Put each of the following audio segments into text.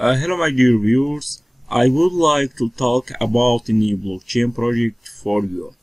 Uh, hello my dear viewers, I would like to talk about a new blockchain project for you.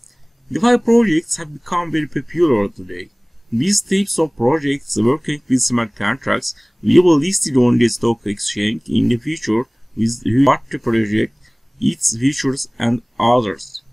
DeFi projects have become very popular today. These types of projects working with smart contracts will be listed on the stock exchange in the future with what the project, its features and others.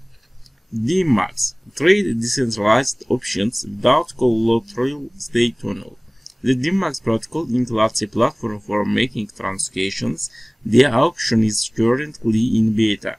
Dymmax trade decentralized options without collateral state tunnel. The Dymmax protocol includes a platform for making transactions. The auction is currently in beta.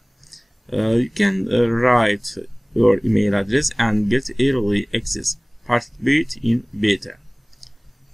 Uh, you can uh, write your email address and get early access. Participate in beta.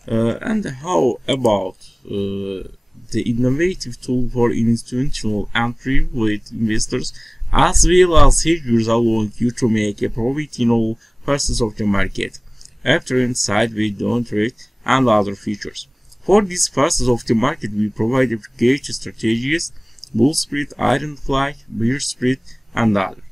Uh, and how about uh, the innovative tool for institutional and private investors as well as hedgers allowing you to make a profit in all phases of the market after inside we don't trade and other features. For these phases of the market, we provide efficacious strategies, bull spread, iron fly, bear spread, and other.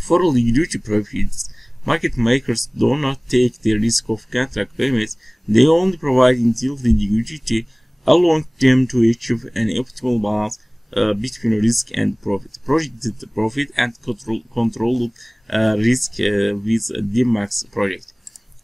For liquidity profits, market makers do not take the risk of contract payments, they only provide until the liquidity allowing them to achieve an optimal balance uh, between risk and profit. Projected profit and control, controlled uh, risk uh, with the max project.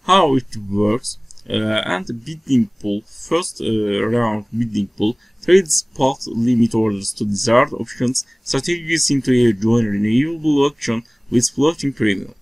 How it works and bidding pool. First uh, round bidding pool trades spot limit orders to desired options strategies into a joint renewable auction with floating premium.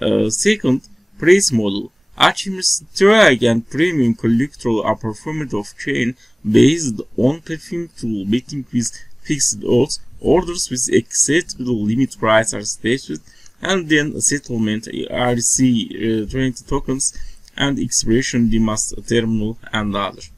Uh, second, price model achieves strike and premium collateral are performed off chain based on pari-mutuel betting with fixed odds. Orders with acceptable limit price are stated and then settlement RC uh, 20 tokens and expression Dymmax terminal and others.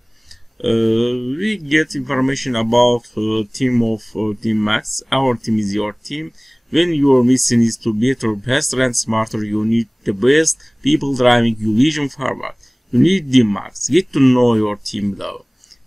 Uh, we get information about uh, team of uh, team max. Our team is your team. When your mission is to better faster and smarter you need the best people driving your vision forward. You need the max. Get to know your team though.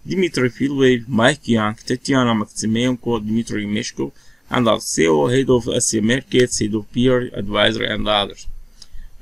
Dmitry Filway, Mike Young, Tatiana Maximenko, Dmitry Meshkov, and our CEO, head of Asia Markets, head of peer advisor, and others.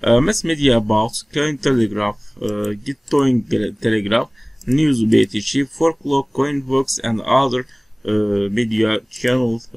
Uh, mass media about Cointelegraph, uh, Bitcoin telegraph, news BTC, ForkLog, coinbox and other uh, media channels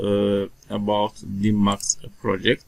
about the Max project.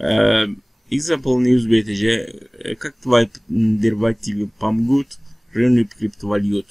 Um, example news BTC, как твои деривативы помогут рынок криптовалют.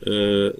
Uh,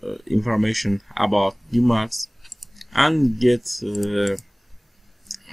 uh, information about Dymmax and get uh,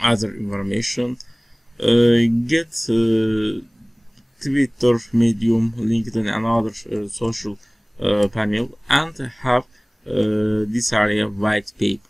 other information get uh, Twitter, Medium, LinkedIn, and other uh, social panel, and have this area white paper.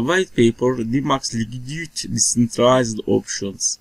white paper Dymmax liquidate decentralized options.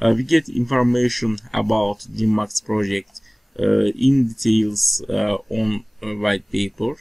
we get information about Dymmax project in details on white paper.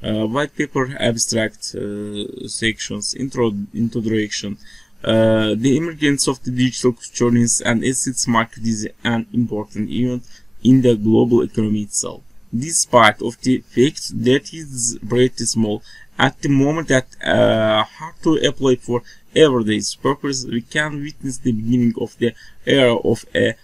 Uh, white paper abstract uh, sections intro introduction uh, the emergence of the digital currencies and assets market is an important event in the global economy itself. Despite of the fact that it is pretty small at the moment that uh, hard to apply for everyday purpose, we can witness the beginning of the era of a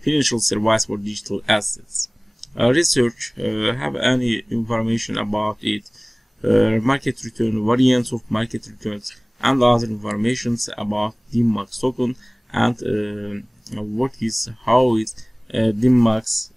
financial service for digital assets. Uh, research uh, have any information about it, uh, market return, variance of market returns, and other informations about Dymmax token and uh, what is how is uh,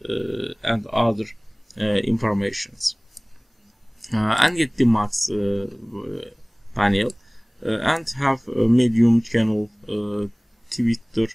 uh, and other uh, informations. Uh, and get uh, panel uh, and have a medium channel Twitter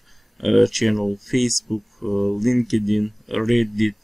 channel Facebook LinkedIn Reddit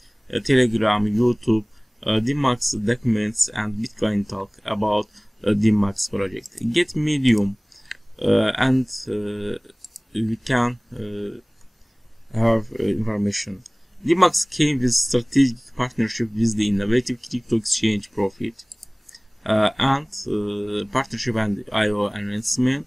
Telegram YouTube Dymmax documents and Bitcoin talk about uh, Dymmax project. Get Medium uh, and uh, we can have information. Dymmax came with strategic partnership with the innovative crypto exchange Probit uh, and uh, partnership and IEO announcement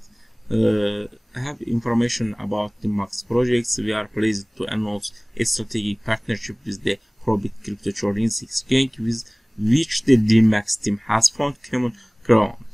uh, have information about the Max projects. We are pleased to announce a strategic partnership with the Probit Cryptocurrency Exchange with which the Dymmax team has found common ground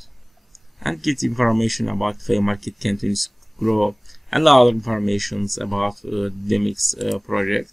and get information about fair market continues grow and other informations about uh, DMX uh, project.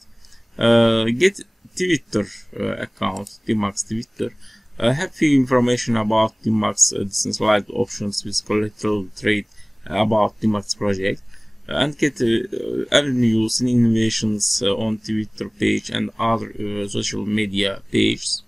Uh, get Twitter uh, account, Dymmax Twitter, uh, have few information about Dymmax uh, decentralized options with collateral trade about Dymmax project. And get uh, other news and innovations uh, on Twitter page and other uh, social media pages,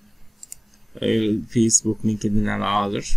Facebook, LinkedIn, and others.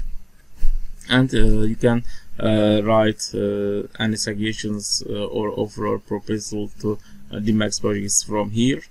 And uh, you can uh, write uh, any suggestions or offer or proposal to the Max projects from here.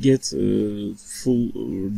get full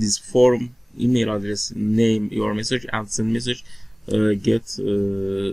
this form email address, name your message, and send message uh, get uh,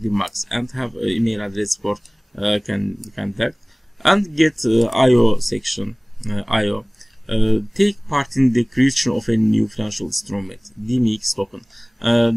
the max and have email address for uh, can contact and get IEO section IEO uh, take part in the creation of a new financial instrument, DMX token. Uh,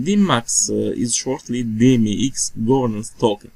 uh, is shortly DMX governance token.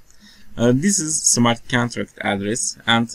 this is smart contract address and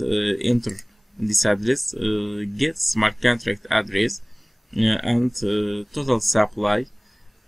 enter this address, get smart contract address and total supply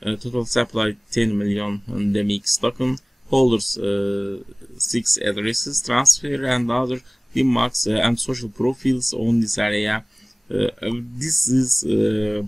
uh, total supply 10 million on the token holders uh, 6 addresses transfer and other Dymmax uh, and social profiles on this area this is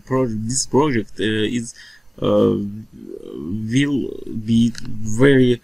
pro this project is will be very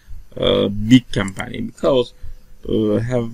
big company because have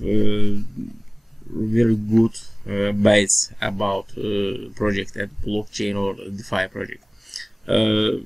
very good uh, base about uh, project at blockchain or DeFi project. Uh,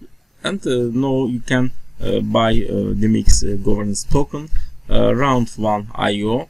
and uh, now you can uh, buy uh, the mix governance token round 1 IEO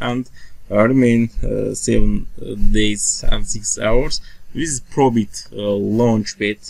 and remain 7 days and 6 hours. With Probit launchpad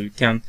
we can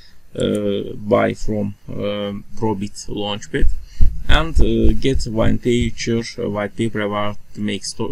buy from Probit launchpad and uh, get one picture, uh, white paper about the mix, uh,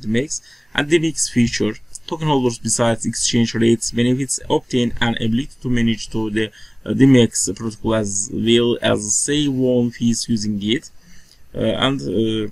the mix, and the mix feature. Token holders besides exchange rates benefits obtain an ability to manage to the uh, DMX protocol as well as save one fees using it. Uh, and uh, uh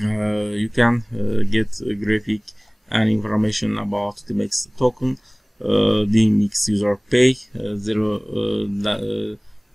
you can uh, get graphic and information about the DMX token. Uh, mix user pay zero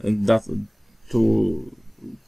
that, to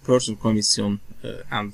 person commission and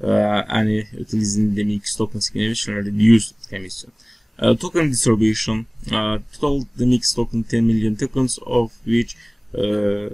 any utilizing the mix token significantly reduced commission. Uh, token distribution uh, total the mix token 10 million tokens of which uh,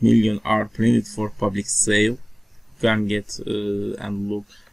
million are printed for public sale. You can get uh, and look uh,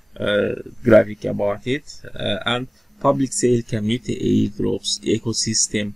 graphic about it uh, and public sale community airdrops ecosystem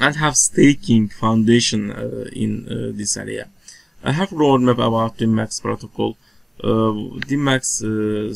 and have staking foundation in this area. I have roadmap about the max protocol. The max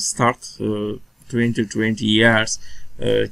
start 20 20 years uh,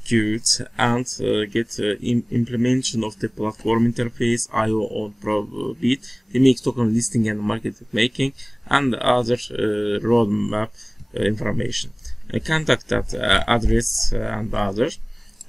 and uh, get uh, implementation of the platform interface, IEO on Probit, the mix token listing and market making, and other uh, roadmap uh, information. Uh, contact that address and others,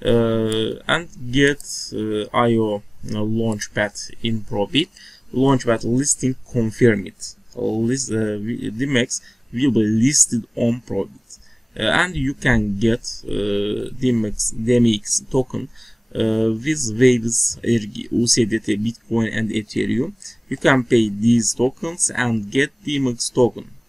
and get IEO launchpad in Probit, launchpad listing confirm it. List, the max will be listed on Probit. Uh, and you can get uh, DMX, DMX token uh, with waves USDT, Bitcoin and Ethereum. You can pay these tokens and get DMX token,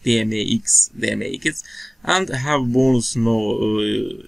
DMX, DMX, and have bonus now uh,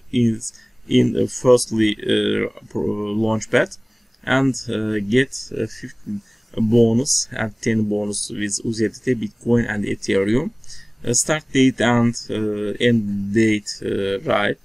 in uh, firstly uh, launchpad and uh, get 15 bonus and 10 bonus with USDT, Bitcoin and Ethereum. Uh, start date and uh, end date uh, right.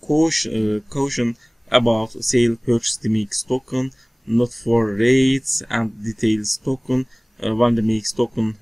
caution, caution about sale purchase the mix token, not for rates and details token. One the mix token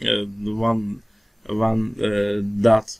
one one dot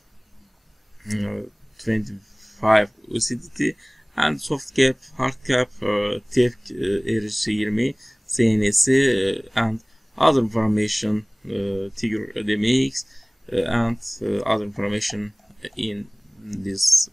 25 USDT and soft cap, hard cap, uh, TF uh, CNS uh, and other information uh, Tigger DMX uh, and uh, other information in this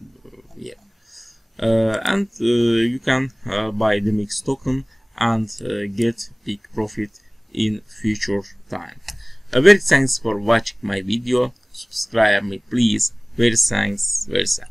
yeah. And you can buy the mix token and get big profit in future time. Uh, very thanks for watching my video. Subscribe me please. Very thanks very thanks